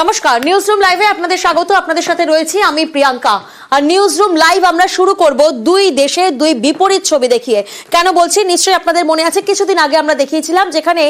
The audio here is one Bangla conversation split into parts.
নমস্কার নিউজ রুম লাইভে আপনাদের স্বাগত, আপনাদের সাথে রয়েছি আমি প্রিয়াঙ্কা। আর নিউজ রুম লাইভ আমরা শুরু করব দুই দেশে দুই বিপরীত ছবি দেখিয়ে। কেন বলছি? নিশ্চয়ই আপনাদের মনে আছে, কিছুদিন আগে আমরা দেখিয়েছিলাম যেখানে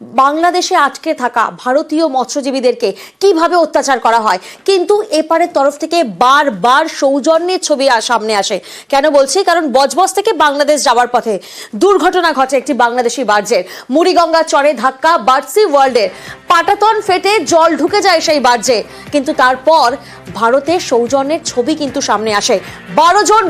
বাংলাদেশে আটকে থাকা ভারতীয় মৎস্যজীবীদেরকে কীভাবে অত্যাচার করা হয়? কিন্তু এপারের তরফ থেকে বারবার সৌজন্যের ছবি সামনে আসে। কেন বলছি? কারণ বজবজ থেকে বাংলাদেশ যাওয়ার পথে দুর্ঘটনা ঘটে একটি বাংলাদেশি বার্জের। মুড়িগঙ্গা চরে ধাক্কা বার্সি ওয়ার্ল্ডের পাটাতন ফেটে জল ঢুকে যায় সেই বার্জে। কিন্তু তারপর ভারতের সৌজন্যের ছবি কিন্তু সামনে আসে। বারো জন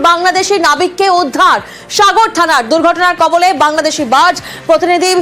বাংলাদেশি নাবিককে উদ্ধার। সাগর থানার দুর্ঘটনার কবলে বাংলাদেশি বার্জ প্রতিনিধি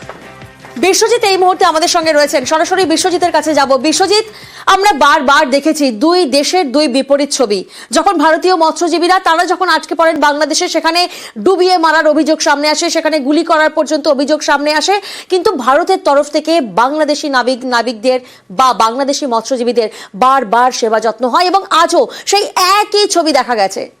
বিশ্বজিৎ এই মুহূর্তে আমাদের সঙ্গে রয়েছেন। সরাসরি বিশ্বজিতের কাছে যাব। বিশ্বজিৎ, আমরা বারবার দেখেছি দুই দেশের দুই বিপরীত ছবি। যখন ভারতীয় মৎস্যজীবীরা, তারা যখন আটকে পড়েন বাংলাদেশে, সেখানে ডুবিয়ে মারার অভিযোগ সামনে আসে, সেখানে গুলি করার পর্যন্ত অভিযোগ সামনে আসে, কিন্তু ভারতের তরফ থেকে বাংলাদেশি নাবিক, নাবিকদের বা বাংলাদেশি মৎস্যজীবীদের বারবার সেবা যত্ন হয় এবং আজও সেই একই ছবি দেখা গেছে।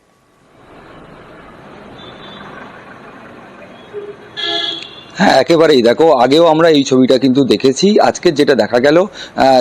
হ্যাঁ একেবারেই। দেখো, আগেও আমরা এই ছবিটা কিন্তু দেখেছি। আজকে যেটা দেখা গেল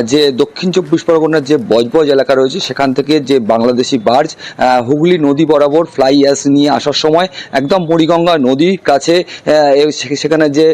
যে দক্ষিণ চব্বিশ পরগনার যে বজবজ এলাকা রয়েছে, সেখান থেকে যে বাংলাদেশি বার্জ হুগলি নদী বরাবর ফ্লাই অ্যাস নিয়ে আসার সময় একদম মুড়িগঙ্গা নদীর কাছে সেখানে যে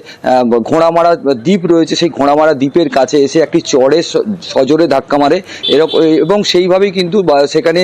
ঘোড়ামারা দ্বীপ রয়েছে, সেই ঘোড়ামারা দ্বীপের কাছে এসে একটি স- সজোরে ধাক্কা মারে। এরকম এবং সেইভাবেই কিন্তু সেখানে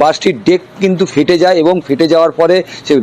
বাসটির ডেক কিন্তু ফেটে যায় এবং ফেটে যাওয়ার পরে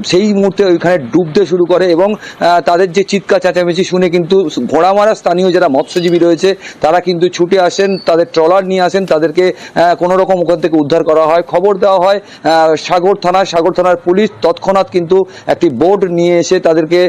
সেই মুহূর্তে ওইখানে ডুবতে শুরু করে এবং তাদের যে চিৎকার, চেঁচামেচি শুনে কিন্তু ঘোড়ামারা স্থানীয় যারা মৎস্যজীবী রয়েছে, তারা কিন্তু ছুটে আসেন, তাদের ট্রলার নিয়ে আসেন, তাদেরকে কোনো রকম ওখান থেকে উদ্ধার করা হয়। খবর দেওয়া হয় সাগর থানায় সাগর থানার পুলিশ তৎক্ষণাৎ কিন্তু একটি বোট নিয়ে এসে তাদেরকে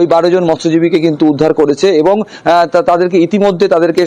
ওই বারো জন মৎস্যজীবীকে কিন্তু উদ্ধার করেছে এবং তাদেরকে ইতিমধ্যে তাদেরকে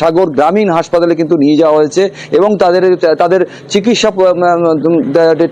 সাগর গ্রামীণ হাসপাতালে কিন্তু নিয়ে যাওয়া হয়েছে এবং তাদের তাদের চিকিৎসা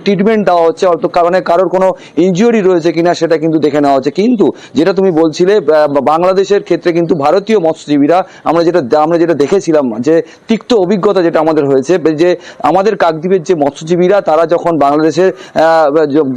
ট্রিটমেন্ট দেওয়া হচ্ছে। অত কারণে কারোর কোনো ইনজুরি রয়েছে কিনা সেটা কিন্তু দেখে নেওয়া হচ্ছে। কিন্তু যেটা তুমি বলছিলে বাংলাদেশের ক্ষেত্রে কিন্তু ভারতীয় মৎস্যজীবীরা, আমরা যেটা আমরা যেটা দেখেছিলাম, যে তিক্ত অভিজ্ঞতা যেটা আমাদের হয়েছে, যে আমাদের কাকদ্বীপের যে মৎস্যজীবীরা, তারা যখন বাংলাদেশের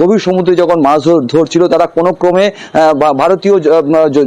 গভীর সমুদ্রে যখন মাছ ধরছিল, তারা কোনো ক্রমে ভারতীয়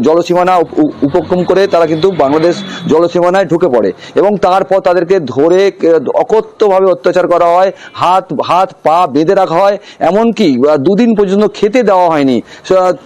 জলসীমানা উপ- উপ- উপক্রম করে তারা কিন্তু বাংলাদেশ জলসীমানায় ঢুকে পড়ে এবং তারপর তাদেরকে ধরে অকথ্যভাবে অত্যাচার করা হয়, হাত হাত, পা বেঁধে রাখা হয়, এমনকি দুদিন পর্যন্ত খেতে দেওয়া হয়নি।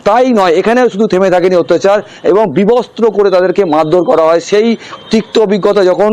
তাই নয় এখানে শুধু থেমে থাকেনি অত্যাচার এবং বিবস্ত্র করে তাদেরকে মারধর করা হয়। সেই তিক্ত অভিজ্ঞতা যখন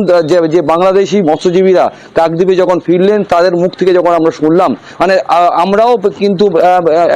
যে বাংলাদেশি মৎস্যজীবীরা কাকদ্বীপে যখন ফিরলেন, তাদের মুখ থেকে যখন আমরা শুনলাম মানে আমরাও কিন্তু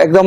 একদম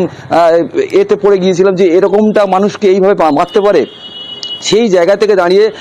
এতে পড়ে গিয়েছিলাম যে এরকমটা মানুষকে এইভাবে মারতে পারে। সেই জায়গা থেকে দাঁড়িয়ে আহ,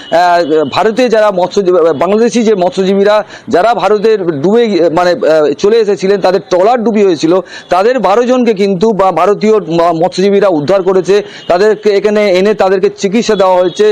ভারতে যারা মৎস্যজীবী বাংলাদেশি যে মৎস্যজীবীরা যারা ভারতের ডুবে গিয়ে- মানে চলে এসেছিলেন তাদের ট্রলার ডুবি হয়েছিল তাদের বারো জনকে কিন্তু বা ভারতীয় মৎস্যজীবীরা উদ্ধার করেছে তাদেরকে এখানে এনে তাদেরকে চিকিৎসা দেওয়া হয়েছে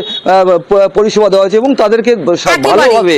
পরিষেবা দেওয়া হয়েছে এবং তাদেরকে ভালোভাবে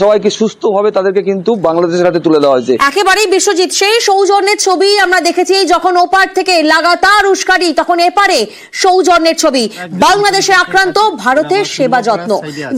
সবাইকে সুস্থভাবে তাদেরকে কিন্তু বাংলাদেশের হাতে তুলে দেওয়া হয়েছে। একেবারেই বিশ্বজিৎ সেই সৌজন্যের ছবি আমরা দেখেছি যখন ওপার থেকে লাগাতার উস্কারি তখন এপারে সৌজন্যের ছবি। বাংলাদেশে আক্রান্ত ভারতের সেবা যত্ন।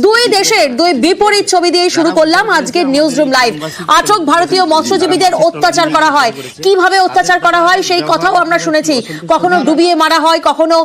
দুই দেশের দুই বিপরীত ছবি দিয়ে শুরু করলাম আজকের নিউজ রুম লাইভ আটক ভারতীয় মৎস্যজীবীদের অত্যাচার করা হয়। কীভাবে অত্যাচার করা হয় সেই কথাও আমরা শুনেছি। কখনো ডুবিয়ে মারা হয় কখনো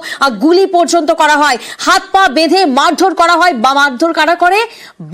গুলি পর্যন্ত করা হয়। হাত পা বেঁধে মারধর করা হয় বা মারধর কারা করে?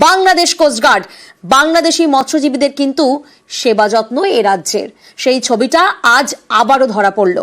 বাংলাদেশ কোস্টগার্ড বাংলাদেশি মৎস্যজীবীদের কিন্তু সেবা যত্ন এ রাজ্যের। সেই ছবিটা আজ আবারও ধরা পড়ল।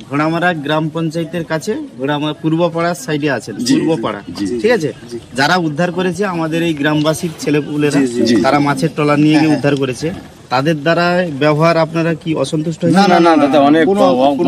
ঘোড়ামারা গ্রাম পঞ্চায়েতের কাছে ঘোড়ামারা পূর্বপাড়ার সাইডে আছেন পূর্বপাড়া। ঠিক আছে? যারা উদ্ধার করেছে আমাদের এই গ্রামবাসীর ছেলেপুলেরা তারা মাছের ট্রলার নিয়ে গিয়ে উদ্ধার করেছে। তাদের দ্বারা ব্যবহার আপনারা কি অসন্তুষ্ট না হয়েছে না না দাদা অনেক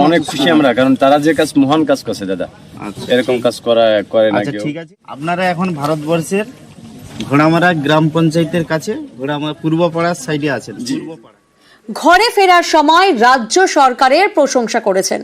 অনেক খুশি আমরা কারণ তারা যে কাজ মহান কাজ করছে দাদা। আচ্ছা। এরকম কাজ করা করে না আচ্ছা ঠিক আছে। আপনারা এখন ভারতবর্ষের ঘোড়ামারা গ্রাম পঞ্চায়েতের কাছে ঘোড়ামারা পূর্বপাড়ার সাইডে আছেন। পূর্বপাড়া। ঘরে ফেরার সময় রাজ্য সরকারের প্রশংসা করেছেন।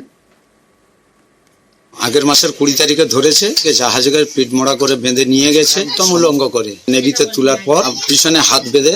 আগের মাসের কুড়ি তারিখে ধরেছে জাহাজে করে পিঠ মোড়া করে বেঁধে নিয়ে গেছে, একদম উলঙ্গ করে। নেভিতে তোলার পর পিছনে হাত বেঁধে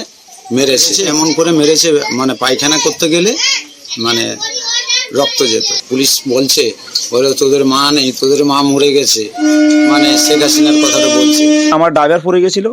মেরেছে। এমন করে মেরেছে মানে পায়খানা করতে গেলে মানে রক্ত যেত। পুলিশ বলছে বলে তোদের মা নেই, তোদের মা মরে গেছে। মানে শেখ হাসিনার কথাটা বলছে। আমার ড্রাইভার পড়ে গেছিল,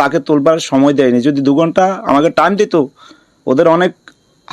তাকে তোলবার সময় দেয়নি। যদি দু ঘণ্টা আমাকে টাইম দিত, ওদের অনেক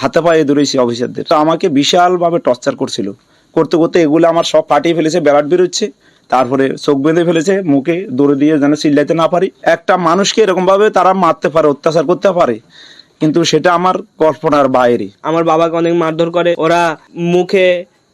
হাতে পায়ে ধরেছি অফিসারদের। তো আমাকে বিশালভাবে টর্চার করছিল। করতে করতে এগুলো আমার সব ফাটিয়ে ফেলেছে ব্যালাট বেরোচ্ছে তারপরে চোখ বেঁধে ফেলেছে মুখে দৌড়ে দিয়ে যেন চিল্লাইতে না পারি। একটা মানুষকে এরকম ভাবে তারা মারতে পারে অত্যাচার করতে পারে কিন্তু সেটা আমার কল্পনার বাইরে। আমার বাবাকে অনেক মারধর করে ওরা মুখে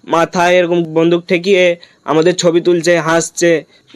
মাথায় এরকম বন্দুক ঠেকিয়ে আমাদের ছবি তুলছে হাসছে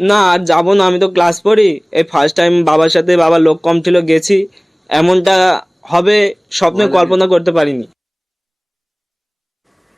না আর যাব না আমি তো ক্লাস পড়ি। এই ফার্স্ট টাইম বাবার সাথে বাবার লোক কম ছিল গেছি এমনটা হবে স্বপ্নে কল্পনা করতে পারিনি।